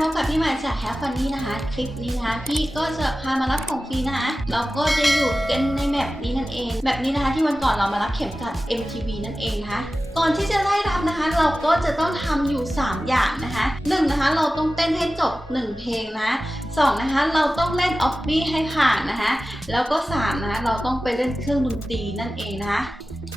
พบกับพี่ใหม่จากแฮปฟันนี่นะคะ คลิปนี้นะคะ พี่ก็จะพามารับของฟรีนะคะ เราก็จะอยู่กันในแมปนี้นั่นเอง แบบนี้นะคะที่วันก่อนเรามารับเข็มกัด MTV นั่นเองนะคะ ก่อนที่จะได้รับนะคะ เราก็จะต้องทำอยู่ 3 อย่างนะคะหนึ่งนะคะเราต้องเต้นให้จบ 1 เพลงนะสองนะคะเราต้องเล่นออฟบี้ให้ผ่านนะคะแล้วก็สามนะคะเราต้องไปเล่นเครื่องดนตรีนั่นเองนะคะ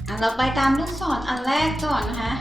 อะเราไปตามลูกศรอันแรกก่อนนะคะ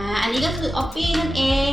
อ่าอันนี้ก็คือออฟฟี่นั่นเอง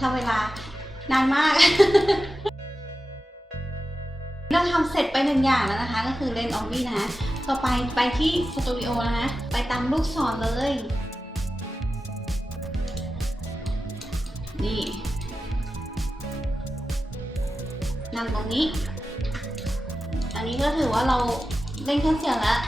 ทำเวลานานมาก เราทำเสร็จไปหนึ่งอย่างแล้วนะคะ ก็คือเล่นออฟฟี่นะคะต่อไปไปที่สตูดิโอนะคะ ไปตามลูกศรเลย นี่นั่งตรงนี้ อันนี้ก็ถือว่าเราเล่นเครื่องเสียงแล้ว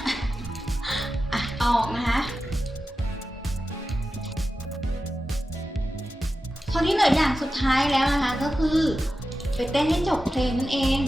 อออกนะคะ คราวนี้เหลืออย่างสุดท้ายแล้วนะคะ ก็คือไปเต้นให้จบเพลงนั่นเอง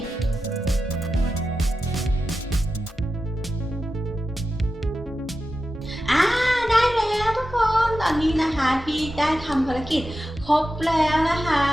อ่าได้แล้วทุกคน ตอนนี้นะคะพี่ได้ทำภารกิจครบแล้วนะคะ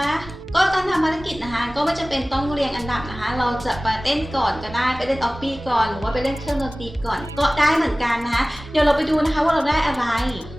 ก็การทำภารกิจนะคะ ก็ไม่จะเป็นต้องเรียงอันดับนะคะ เราจะไปเต้นก่อนก็ได้ไปเล่นออฟปี้ก่อนหรือว่าไปเล่นเครื่องดนตรีก่อนก็ได้เหมือนกันนะคะ เดี๋ยวเราไปดูนะคะว่าเราได้อะไร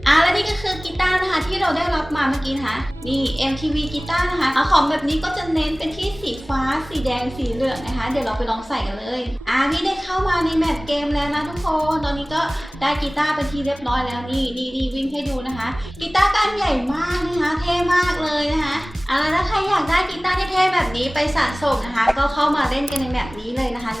อะและนี่ก็คือกีตาร์นะคะที่เราได้รับมาเมื่อกี้นะคะนี่ MTV กีตาร์นะคะเอาของแบบนี้ก็จะเน้นเป็นที่สีฟ้า สีแดงสีเหลืองนะคะ เดี๋ยวเราไปลองใส่กันเลยอะพี่ได้เข้ามาในแมปเกมแล้วนะทุกคนตอนนี้ก็ได้กีตาร์เป็นที่เรียบร้อยแล้วนี่นี่นี่วิ่งให้ดูนะคะ กีตาร์ก้านใหญ่มากนะคะเท่มากากเลยนะคะเอาละถ้าใครอยากได้กีตาร์เท่ๆแบบนี้ไปสะสมนะคะ ก็เข้ามาเล่นกันในแบบนี้เลยนะคะ เ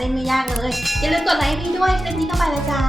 ล่นไม่ยากเลย อย่าลืมกดไลค์พี่ด้วยคลิปนี้ก็ไปแลยจ้า